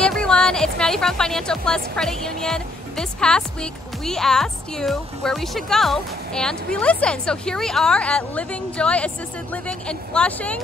everyone, it's Maddie from Financial Plus Credit Union. This past week, we asked you where we should go, and we listened. So here we are at Living Joy Assisted Living in Flushing.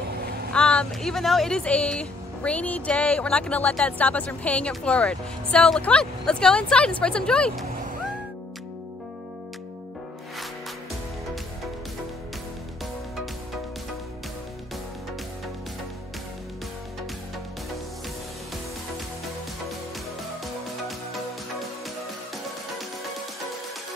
Um, even though it is a rainy day, we're not gonna let that stop us from paying it forward. So come on, let's go inside and spread some joy.